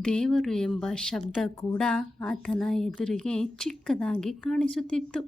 ದೇವರು ಎಂಬ ಶಬ್ದ ಕೂಡ ಆತನ ಎದುರಿಗೆ ಚಿಕ್ಕದಾಗಿ ಕಾಣಿಸುತ್ತಿತ್ತು.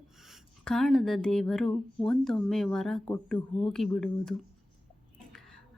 ಕಾಣದ ದೇವರು ಒಂದೊಮ್ಮೆ ವರ ಕೊಟ್ಟು ಹೋಗಿಬಿಡುವುದು.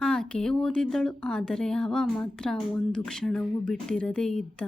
ಆಕೆ ಓದಿದ್ದಳು. ಆದರೆ ಅವ ಮಾತ್ರ ಒಂದು ಕ್ಷಣವೂ ಬಿಟ್ಟಿರದೇ ಇದ್ದ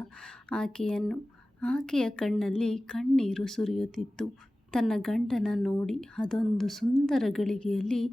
ಆಕೆಯನ್ನು. ಆಕೆಯ ಕಣ್ಣಲ್ಲಿ ಕಣ್ಣೀರು ಸುರಿಯುತ್ತಿತ್ತು. ತನ್ನ ಗಂಡನ ನೋಡಿ ಅದೊಂದು ಸುಂದರ ಗಳಿಗೆಯಲ್ಲಿ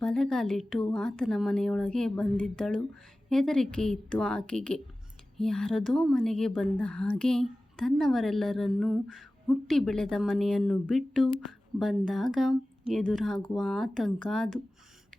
ಬಲಗಾಲಿಟ್ಟು ಆತನ ಮನೆಯೊಳಗೆ ಬಂದಿದ್ದಳು. ಹೆದರಿಕೆ ಇತ್ತು ಆಕೆಗೆ. ಯಾರದೋ ಮನೆಗೆ ಬಂದ ಹಾಗೆ ತನ್ನವರೆಲ್ಲರನ್ನೂ ಹುಟ್ಟಿ ಬೆಳೆದ ಮನೆಯನ್ನು ಬಿಟ್ಟು ಬಂದಾಗ ಎದುರಾಗುವ ಆತಂಕ ಅದು.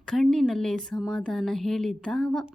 ಕಣ್ಣಿನಲ್ಲೇ ಸಮಾಧಾನ ಹೇಳಿದ್ದ ಅವ.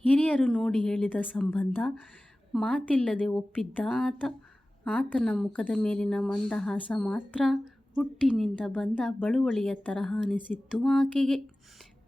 ಹಿರಿಯರು ನೋಡಿ ಹೇಳಿದ ಸಂಬಂಧ. ಮಾತಿಲ್ಲದೆ ಒಪ್ಪಿದ್ದ ಆತ. ಆತನ ಮುಖದ ಮೇಲಿನ ಮಂದಹಾಸ ಮಾತ್ರ ಹುಟ್ಟಿನಿಂದ ಬಂದ ಬಳುವಳಿಯ ತರಹ ಅನಿಸಿತ್ತು ಆಕೆಗೆ.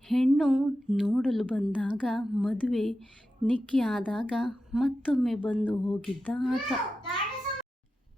ಹೆಣ್ಣು ನೋಡಲು ಬಂದಾಗ, ಮದುವೆ ನಿಶ್ಚಯ ಆದಾಗ ಮತ್ತೊಮ್ಮೆ ಬಂದು ಹೋಗಿದ್ದ ಆತ.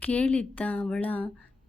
ಕೇಳಿದ್ದ ಅವಳ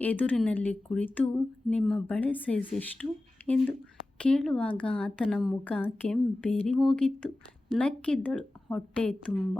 ಎದುರಿನಲ್ಲಿ ಕುಳಿತು, ನಿಮ್ಮ ಬಳೆ ಸೈಜ್ ಎಷ್ಟು? ಎಂದು. ಕೇಳುವಾಗ ಆತನ ಮುಖ ಕೆಂಪೇರಿ ಹೋಗಿತ್ತು. ನಕ್ಕಿದ್ದಳು ಹೊಟ್ಟೆ ತುಂಬ.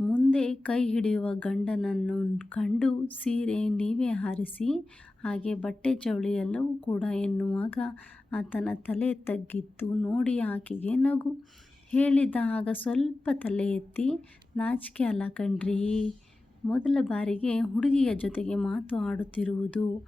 ಮುಂದೆ ಕೈ ಹಿಡಿಯುವ ಗಂಡನನ್ನು ಕಂಡು ಸೀರೆ ನೀವೇ ಹಾರಿಸಿ, ಹಾಗೆ ಬಟ್ಟೆ ಚವಳಿ ಎಲ್ಲವೂ ಕೂಡ ಎನ್ನುವಾಗ ಆತನ ತಲೆ ತಗ್ಗಿತ್ತು ನೋಡಿ ಆಕೆಗೆ ನಗು. ಹೇಳಿದ ಆಗ ಸ್ವಲ್ಪ ತಲೆ ಎತ್ತಿ, ನಾಚಿಕೆ ಅಲ್ಲ ಕಣ್ರೀ, ಮೊದಲ ಬಾರಿಗೆ ಹುಡುಗಿಯ ಜೊತೆಗೆ ಮಾತು ಆಡುತ್ತಿರುವುದು.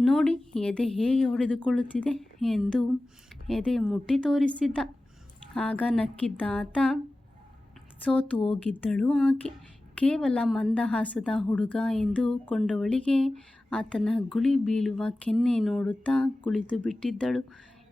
ನೋಡಿ ಎದೆ ಹೇಗೆ ಹೊಡೆದುಕೊಳ್ಳುತ್ತಿದೆ ಎಂದು ಎದೆ ಮುಟ್ಟಿ ತೋರಿಸಿದ್ದ. ಆಗ ನಕ್ಕಿದ್ದ ಆತ. ಸೋತು ಹೋಗಿದ್ದಳು ಆಕೆ. ಕೇವಲ ಮಂದಹಾಸದ ಹುಡುಗ ಎಂದು ಕೊಂಡವಳಿಗೆ ಆತನ ಗುಳಿ ಬೀಳುವ ಕೆನ್ನೆ ನೋಡುತ್ತಾ ಕುಳಿತು ಬಿಟ್ಟಿದ್ದಳು.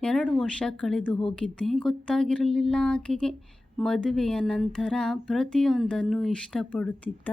ಎರಡು ವರ್ಷ ಕಳೆದು ಹೋಗಿದ್ದೇ ಗೊತ್ತಾಗಿರಲಿಲ್ಲ ಆಕೆಗೆ. ಮದುವೆಯ ನಂತರ ಪ್ರತಿಯೊಂದನ್ನು ಇಷ್ಟಪಡುತ್ತಿದ್ದ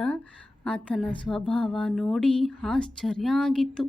ಆತನ ಸ್ವಭಾವ ನೋಡಿ ಆಶ್ಚರ್ಯ ಆಗಿತ್ತು.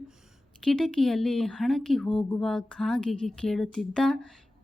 ಕಿಟಕಿಯಲ್ಲಿ ಹಣಕಿ ಹೋಗುವ ಕಾಗೆಗೆ ಕೇಳುತ್ತಿದ್ದ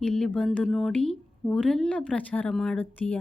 ಇಲ್ಲಿ ಬಂದು ನೋಡಿ, ಊರೆಲ್ಲ ಪ್ರಚಾರ ಮಾಡುತ್ತೀಯ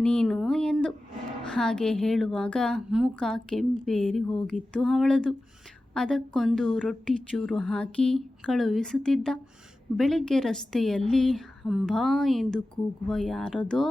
ನೀನು ಎಂದು. ಹಾಗೆ ಹೇಳುವಾಗ ಮುಖ ಕೆಂಪೇರಿ ಹೋಗಿತ್ತು ಅವಳದು. ಅದಕ್ಕೊಂದು ರೊಟ್ಟಿ ಚೂರು ಹಾಕಿ ಕಳುಹಿಸುತ್ತಿದ್ದ. ಬೆಳಿಗ್ಗೆ ರಸ್ತೆಯಲ್ಲಿ ಅಂಬಾ ಎಂದು ಕೂಗುವ ಯಾರದೋ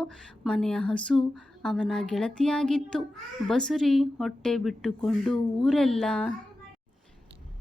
ಮನೆಯ ಹಸು ಅವನ ಗೆಳತಿಯಾಗಿತ್ತು. ಬಸುರಿ ಹೊಟ್ಟೆ ಬಿಟ್ಟುಕೊಂಡು ಊರೆಲ್ಲ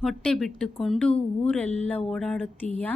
ಹೊಟ್ಟೆ ಬಿಟ್ಟುಕೊಂಡು ಊರೆಲ್ಲ ಓಡಾಡುತ್ತೀಯ,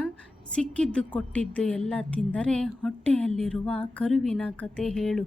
ಸಿಕ್ಕಿದ್ದು ಕೊಟ್ಟಿದ್ದು ಎಲ್ಲ ತಿಂದರೆ ಹೊಟ್ಟೆಯಲ್ಲಿರುವ ಕರುವಿನ ಕತೆ ಹೇಳು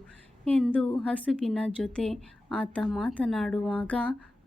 ಎಂದು ಹಸುವಿನ ಜೊತೆ ಆತ ಮಾತನಾಡುವಾಗ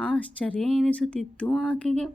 ಆಶ್ಚರ್ಯ ಎನಿಸುತ್ತಿತ್ತು ಆಕೆಗೆ.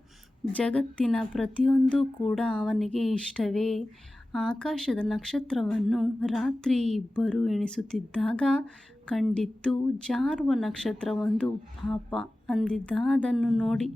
ಜಗತ್ತಿನ ಪ್ರತಿಯೊಂದೂ ಕೂಡ ಅವನಿಗೆ ಇಷ್ಟವೇ. ಆಕಾಶದ ನಕ್ಷತ್ರವನ್ನು ರಾತ್ರಿ ಇಬ್ಬರು ಎಣಿಸುತ್ತಿದ್ದಾಗ ಕಂಡಿತ್ತು, ಜಾರುವ ನಕ್ಷತ್ರವೊಂದು ಪಾಪ ಅಂದಿದ್ದ ಅದನ್ನು ನೋಡಿ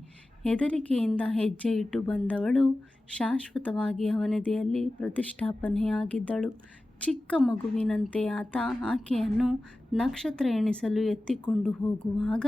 ಹೆದರಿಕೆಯಿಂದ ಹೆಜ್ಜೆ ಇಟ್ಟು ಬಂದವಳು ಶಾಶ್ವತವಾಗಿ ಅವನೆದೆಯಲ್ಲಿ ಪ್ರತಿಷ್ಠಾಪನೆಯಾಗಿದ್ದಳು. ಚಿಕ್ಕ ಮಗುವಿನಂತೆ ಆತ ಆಕೆಯನ್ನು ನಕ್ಷತ್ರ ಎಣಿಸಲು ಎತ್ತಿಕೊಂಡು ಹೋಗುವಾಗ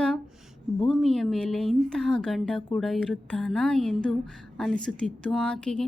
ಭೂಮಿಯ ಮೇಲೆ ಇಂತಹ ಗಂಡ ಕೂಡ ಇರುತ್ತಾನಾ ಎಂದು ಅನಿಸುತ್ತಿತ್ತು ಆಕೆಗೆ.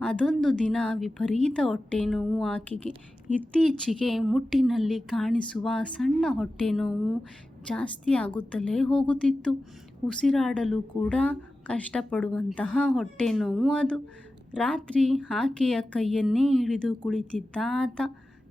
ಅದೊಂದು ದಿನ ವಿಪರೀತ ಹೊಟ್ಟೆ ನೋವು ಆಕೆಗೆ. ಇತ್ತೀಚೆಗೆ ಮುಟ್ಟಿನಲ್ಲಿ ಕಾಣಿಸುವ ಸಣ್ಣ ಹೊಟ್ಟೆ ನೋವು ಜಾಸ್ತಿಯಾಗುತ್ತಲೇ ಹೋಗುತ್ತಿತ್ತು. ಉಸಿರಾಡಲು ಕೂಡ ಕಷ್ಟಪಡುವಂತಹ ಹೊಟ್ಟೆ ನೋವು ಅದು. ರಾತ್ರಿ ಆಕೆಯ ಕೈಯನ್ನೇ ಹಿಡಿದು ಕುಳಿತಿದ್ದ ಆತ.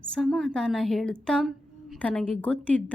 ಸಮಾಧಾನ ಹೇಳುತ್ತಾ ತನಗೆ ಗೊತ್ತಿದ್ದ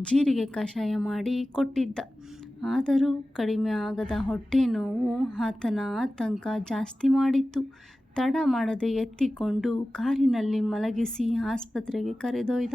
ಜೀರಿಗೆ ಕಷಾಯ ಮಾಡಿ ಕೊಟ್ಟಿದ್ದ. ಆದರೂ ಕಡಿಮೆ ಆಗದ ಹೊಟ್ಟೆ ನೋವು ಆತನ ಆತಂಕ ಜಾಸ್ತಿ ಮಾಡಿತ್ತು. ತಡ ಮಾಡದೆ ಎತ್ತಿಕೊಂಡು ಕಾರಿನಲ್ಲಿ ಮಲಗಿಸಿ ಆಸ್ಪತ್ರೆಗೆ ಕರೆದೊಯ್ದ.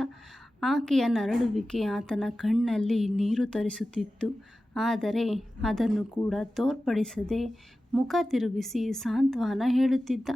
ಆಕೆಯ ನರಳುವಿಕೆ ಆತನ ಕಣ್ಣಲ್ಲಿ ನೀರು ತರಿಸುತ್ತಿತ್ತು. ಆದರೆ ಅದನ್ನು ಕೂಡ ತೋರ್ಪಡಿಸದೆ ಮುಖ ತಿರುಗಿಸಿ ಸಾಂತ್ವನ ಹೇಳುತ್ತಿದ್ದ.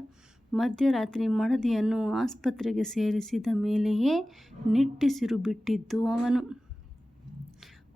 ಮಧ್ಯರಾತ್ರಿ ಮಡದಿಯನ್ನು ಆಸ್ಪತ್ರೆಗೆ ಸೇರಿಸಿದ ಮೇಲೆಯೇ ನಿಟ್ಟುಸಿರು ಬಿಟ್ಟಿದ್ದು ಅವನು.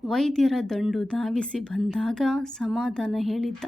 ವೈದ್ಯರ ದಂಡು ಧಾವಿಸಿ ಬಂದಾಗ ಸಮಾಧಾನ ಹೇಳಿದ್ದ.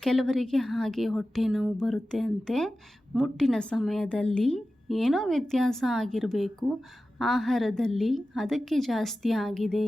ಕೆಲವರಿಗೆ ಹಾಗೆ ಹೊಟ್ಟೆ ನೋವು ಬರುತ್ತೆ ಅಂತೆ. ಮುಟ್ಟಿನ ಸಮಯದಲ್ಲಿ ಏನೋ ವ್ಯತ್ಯಾಸ ಆಗಿರಬೇಕು ಆಹಾರದಲ್ಲಿ ಅದಕ್ಕೆ ಜಾಸ್ತಿ ಆಗಿದೆ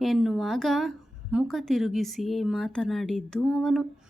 ಎನ್ನುವಾಗ ಮುಖ ತಿರುಗಿಸಿಯೇ ಮಾತನಾಡಿದ್ದು ಅವನು.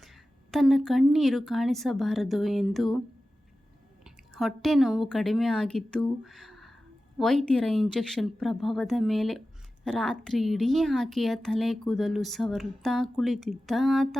ತನ್ನ ಕಣ್ಣೀರು ಕಾಣಿಸಬಾರದು ಎಂದು ಹೊಟ್ಟೆ ನೋವು ಕಡಿಮೆ ಆಗಿದ್ದು ವೈದ್ಯರ ಇಂಜೆಕ್ಷನ್ ಪ್ರಭಾವದ ಮೇಲೆ. ರಾತ್ರಿ ಇಡೀ ಆಕೆಯ ತಲೆ ಕೂದಲು ಸವರುತ್ತಾ ಕುಳಿತಿದ್ದ ಆತ.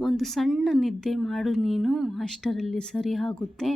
ಒಂದು ಸಣ್ಣ ನಿದ್ದೆ ಮಾಡು ನೀನು, ಅಷ್ಟರಲ್ಲಿ ಸರಿಯಾಗುತ್ತೆ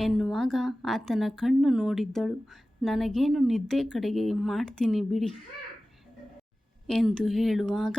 ಎನ್ನುವಾಗ ಆತನ ಕಣ್ಣು ನೋಡಿದ್ದಳು. ನನಗೇನು ನಿದ್ದೆ ಕಡೆಗೆ ಮಾಡ್ತೀನಿ ಬಿಡಿ. ಎಂದು ಹೇಳುವಾಗ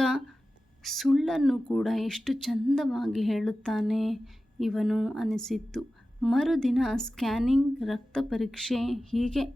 ಸುಳ್ಳನ್ನು ಕೂಡ ಎಷ್ಟು ಚಂದವಾಗಿ ಹೇಳುತ್ತಾನೆ ಇವನು ಅನಿಸಿತ್ತು. ಮರುದಿನ ಸ್ಕ್ಯಾನಿಂಗ್, ರಕ್ತ ಪರೀಕ್ಷೆ ಹೀಗೆ.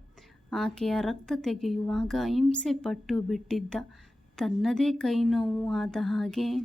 ಆಕೆಯ ರಕ್ತ ತೆಗೆಯುವಾಗ ಹಿಂಸೆ ಪಟ್ಟು ಬಿಟ್ಟಿದ್ದ. ತನ್ನದೇ ಕೈ ನೋವು ಆದ ಹಾಗೆ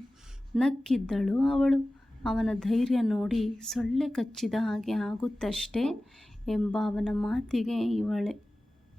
ನಕ್ಕಿದ್ದಳು ಅವಳು. ಅವನ ಧೈರ್ಯ ನೋಡಿ ಸೊಳ್ಳೆ ಕಚ್ಚಿದ ಹಾಗೆ ಆಗುತ್ತಷ್ಟೇ ಎಂಬ ಅವನ ಮಾತಿಗೆ ಇವಳೆ.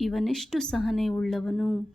ಇವನೆಷ್ಟು ಸಹನೆ ಉಳ್ಳವನು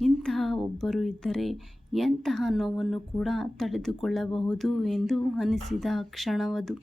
ಇಂತಹ ಒಬ್ಬರು ಇದ್ದರೆ ಎಂತಹ ನೋವನ್ನು ಕೂಡ ತಡೆದುಕೊಳ್ಳಬಹುದು ಎಂದು ಅನಿಸಿದ ಕ್ಷಣವದು.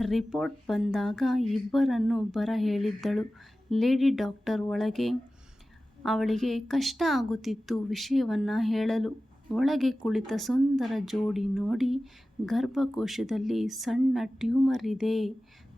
ರಿಪೋರ್ಟ್ ಬಂದಾಗ ಇಬ್ಬರನ್ನು ಬರ ಹೇಳಿದ್ದಳು. ಲೇಡಿ ಡಾಕ್ಟರ್ ಒಳಗೆ ಅವಳಿಗೆ ಕಷ್ಟ ಆಗುತ್ತಿತ್ತು ವಿಷಯವನ್ನು ಹೇಳಲು. ಒಳಗೆ ಕುಳಿತ ಸುಂದರ ಜೋಡಿ ನೋಡಿ ಗರ್ಭಕೋಶದಲ್ಲಿ ಸಣ್ಣ ಟ್ಯೂಮರ್ ಇದೆ.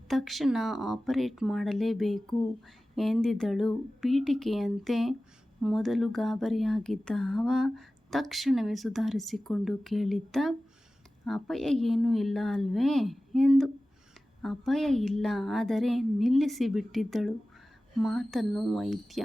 ತಕ್ಷಣ ಆಪರೇಟ್ ಮಾಡಲೇಬೇಕು ಎಂದಿದ್ದಳು. ಪೀಠಿಕೆಯಂತೆ ಮೊದಲು ಗಾಬರಿಯಾಗಿದ್ದ ಅವ ತಕ್ಷಣವೇ ಸುಧಾರಿಸಿಕೊಂಡು ಕೇಳಿದ್ದ, ಅಪಾಯ ಏನೂ ಇಲ್ಲ ಅಲ್ವೇ? ಎಂದು. ಅಪಾಯ ಇಲ್ಲ, ಆದರೆ ನಿಲ್ಲಿಸಿ ಬಿಟ್ಟಿದ್ದಳು. ಮಾತನ್ನು ವೈದ್ಯ,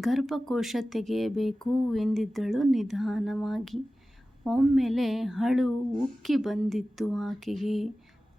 ಗರ್ಭಕೋಶ ತೆಗೆಯಬೇಕು ಎಂದಿದ್ದಳು ನಿಧಾನವಾಗಿ. ಒಮ್ಮೆಲೆ ಅಳು ಉಕ್ಕಿ ಬಂದಿತ್ತು ಆಕೆಗೆ.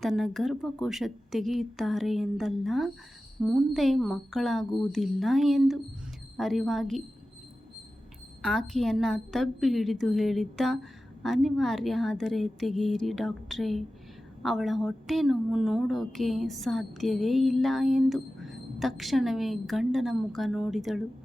ತನ್ನ ಗರ್ಭಕೋಶ ತೆಗೆಯುತ್ತಾರೆ ಎಂದಲ್ಲ, ಮುಂದೆ ಮಕ್ಕಳಾಗುವುದಿಲ್ಲ ಎಂದು ಅರಿವಾಗಿ ಆಕೆಯನ್ನು ತಬ್ಬಿ ಹಿಡಿದು ಹೇಳಿದ್ದ, ಅನಿವಾರ್ಯ ಆದರೆ ತೆಗೆಯಿರಿ ಡಾಕ್ಟ್ರೇ, ಅವಳ ಹೊಟ್ಟೆ ನೋವು ನೋಡೋಕೆ ಸಾಧ್ಯವೇ ಇಲ್ಲ ಎಂದು ತಕ್ಷಣವೇ ಗಂಡನ ಮುಖ ನೋಡಿದಳು.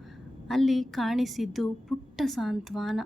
ಅಲ್ಲಿ ಕಾಣಿಸಿದ್ದು ಪುಟ್ಟ ಸಾಂತ್ವನ.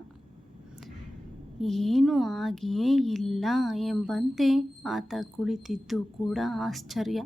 ಏನೂ ಆಗಿಯೇ ಇಲ್ಲ ಎಂಬಂತೆ ಆತ ಕುಳಿತಿದ್ದು ಕೂಡ ಆಶ್ಚರ್ಯ.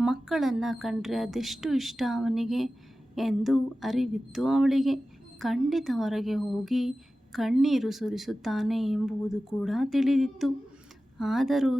ಮಕ್ಕಳನ್ನು ಕಂಡ್ರೆ ಅದೆಷ್ಟು ಇಷ್ಟ ಅವನಿಗೆ ಎಂದು ಅರಿವಿತ್ತು ಅವಳಿಗೆ. ಖಂಡಿತ ಹೊರಗೆ ಹೋಗಿ ಕಣ್ಣೀರು ಸುರಿಸುತ್ತಾನೆ ಎಂಬುದು ಕೂಡ ತಿಳಿದಿತ್ತು. ಆದರೂ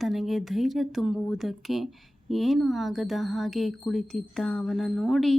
ತನಗೆ ಧೈರ್ಯ ತುಂಬುವುದಕ್ಕೆ ಏನು ಆಗದ ಹಾಗೆ ಕುಳಿತಿದ್ದ ಅವನ ನೋಡಿ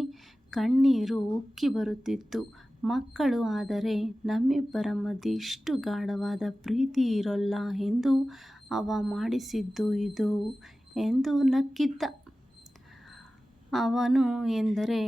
ಕಣ್ಣೀರು ಉಕ್ಕಿ ಬರುತ್ತಿತ್ತು. ಮಕ್ಕಳು ಆದರೆ ನಮ್ಮಿಬ್ಬರ ಮಧ್ಯೆ ಇಷ್ಟು ಗಾಢವಾದ ಪ್ರೀತಿ ಇರೋಲ್ಲ ಎಂದು ಅವ ಮಾಡಿಸಿದ್ದು ಇದು ಎಂದು ನಕ್ಕಿದ್ದ. ಅವನು ಎಂದರೆ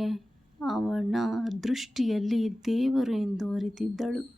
ಅವನ ದೃಷ್ಟಿಯಲ್ಲಿ ದೇವರು ಎಂದು ಅರಿತಿದ್ದಳು.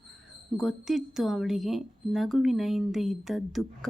ಗೊತ್ತಿತ್ತು ಅವಳಿಗೆ ನಗುವಿನ ಹಿಂದೆ ಇದ್ದ ದುಃಖ.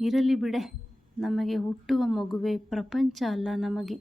ಇರಲಿ ಬಿಡೆ, ನಮಗೆ ಹುಟ್ಟುವ ಮಗುವೇ, ಪ್ರಪಂಚ ಅಲ್ಲ ನಮಗೆ.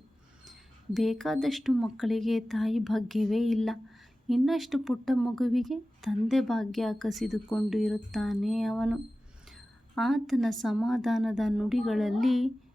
ಬೇಕಾದಷ್ಟು ಮಕ್ಕಳಿಗೆ ತಾಯಿ ಭಾಗ್ಯವೇ ಇಲ್ಲ. ಇನ್ನಷ್ಟು ಪುಟ್ಟ ಮಗುವಿಗೆ ತಂದೆ ಭಾಗ್ಯ ಕಸಿದುಕೊಂಡು ಇರುತ್ತಾನೆ ಅವನು. ಆತನ ಸಮಾಧಾನದ ನುಡಿಗಳಲ್ಲಿ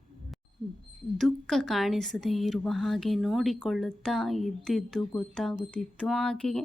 ದುಃಖ ಕಾಣಿಸದೇ ಇರುವ ಹಾಗೆ ನೋಡಿಕೊಳ್ಳುತ್ತಾ ಇದ್ದಿದ್ದು ಗೊತ್ತಾಗುತ್ತಿತ್ತು. ಆಕೆಗೆ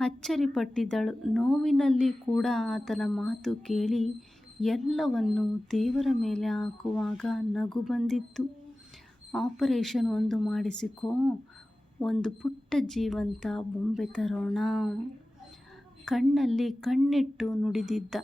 ಅಚ್ಚರಿಪಟ್ಟಿದ್ದಳು. ನೋವಿನಲ್ಲಿ ಕೂಡ ಆತನ ಮಾತು ಕೇಳಿ ಎಲ್ಲವನ್ನು ದೇವರ ಮೇಲೆ ಹಾಕುವಾಗ ನಗು ಬಂದಿತ್ತು. ಆಪರೇಷನ್ ಒಂದು ಮಾಡಿಸಿಕೋ, ಒಂದು ಪುಟ್ಟ ಜೀವಂತ ಬೊಂಬೆ ತರೋಣ. ಕಣ್ಣಲ್ಲಿ ಕಣ್ಣಿಟ್ಟು ನುಡಿದಿದ್ದ.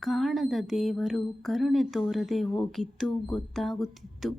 ಕಾಣದ ದೇವರು ಕರುಣೆ ತೋರದೆ ಹೋಗಿದ್ದು ಗೊತ್ತಾಗುತ್ತಿತ್ತು.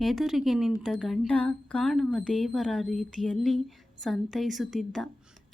ಎದುರಿಗೆ ನಿಂತ ಗಂಡ ಕಾಣುವ ದೇವರ ರೀತಿಯಲ್ಲಿ ಸಂತೈಸುತ್ತಿದ್ದ.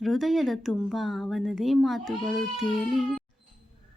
ಹೃದಯದ ತುಂಬ ಅವನದೇ ಮಾತುಗಳು ತೇಲಿ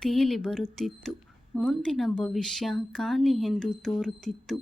ತೇಲಿ ಬರುತ್ತಿತ್ತು. ಮುಂದಿನ ಭವಿಷ್ಯ ಖಾಲಿ ಎಂದು ತೋರುತ್ತಿತ್ತು.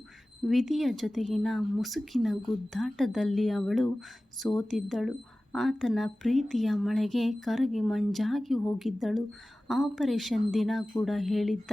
ವಿಧಿಯ ಜೊತೆಗಿನ ಮುಸುಕಿನ ಗುದ್ದಾಟದಲ್ಲಿ ಅವಳು ಸೋತಿದ್ದಳು. ಆತನ ಪ್ರೀತಿಯ ಮಳೆಗೆ ಕರಗಿ ಮಂಜಾಗಿ ಹೋಗಿದ್ದಳು. ಆಪರೇಷನ್ ದಿನ ಕೂಡ ಹೇಳಿದ್ದ,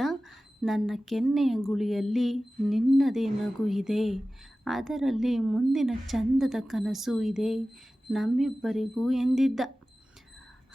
ನನ್ನ ಕೆನ್ನೆಯ ಗುಳಿಯಲ್ಲಿ ನಿನ್ನದೇ ನಗು ಇದೆ. ಅದರಲ್ಲಿ ಮುಂದಿನ ಚಂದದ ಕನಸು ಇದೆ ನಮ್ಮಿಬ್ಬರಿಗೂ ಎಂದಿದ್ದ.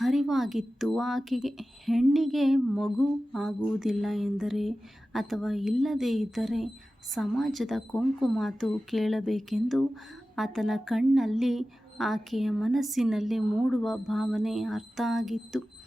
ಅರಿವಾಗಿತ್ತು ಆಕೆಗೆ, ಹೆಣ್ಣಿಗೆ ಮಗು ಆಗುವುದಿಲ್ಲ ಎಂದರೆ ಅಥವಾ ಇಲ್ಲದೇ ಇದ್ದರೆ ಸಮಾಜದ ಕೊಂಕು ಮಾತು ಕೇಳಬೇಕೆಂದು ಆತನ ಕಣ್ಣಲ್ಲಿ ಆಕೆಯ ಮನಸ್ಸಿನಲ್ಲಿ ಮೂಡುವ ಭಾವನೆ ಅರ್ಥ ಆಗಿತ್ತು.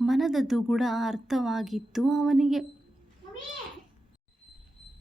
ಮನದ ಕೂಡ ಅರ್ಥವಾಗಿತ್ತು ಅವನಿಗೆ.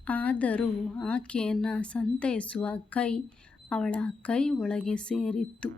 ಆದರೂ ಆಕೆಯನ್ನು ಸಂತೈಸುವ ಕೈ ಅವಳ ಕೈ ಒಳಗೆ ಸೇರಿತ್ತು.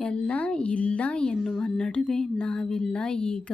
ಎಲ್ಲ ಇಲ್ಲ ಎನ್ನುವ ನಡುವೆ ನಾವಿಲ್ಲ ಈಗ.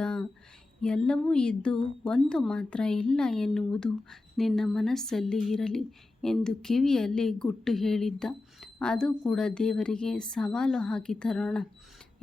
ಎಲ್ಲವೂ ಇದ್ದು ಒಂದು ಮಾತ್ರ ಇಲ್ಲ ಎನ್ನುವುದು ನಿನ್ನ ಮನಸ್ಸಲ್ಲಿ ಇರಲಿ ಎಂದು ಕಿವಿಯಲ್ಲಿ ಗುಟ್ಟು ಹೇಳಿದ್ದ. ಅದು ಕೂಡ ದೇವರಿಗೆ ಸವಾಲು ಹಾಕಿ ತರೋಣ.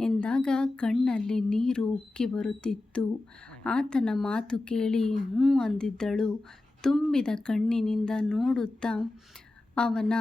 ಎಂದಾಗ ಕಣ್ಣಲ್ಲಿ ನೀರು ಉಕ್ಕಿ ಬರುತ್ತಿತ್ತು. ಆತನ ಮಾತು ಕೇಳಿ ಹ್ಞೂ ಅಂದಿದ್ದಳು. ತುಂಬಿದ ಕಣ್ಣಿನಿಂದ ನೋಡುತ್ತಾ ಅವನ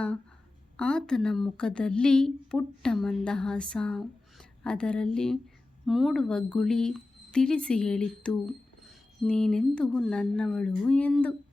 ಆತನ ಮುಖದಲ್ಲಿ ಪುಟ್ಟ ಮಂದಹಾಸ. ಅದರಲ್ಲಿ ಮೂಡುವ ಗುಳಿ ತಿಳಿಸಿ ಹೇಳಿತ್ತು. ನೀನೆಂದು ನನ್ನವಳು ಎಂದು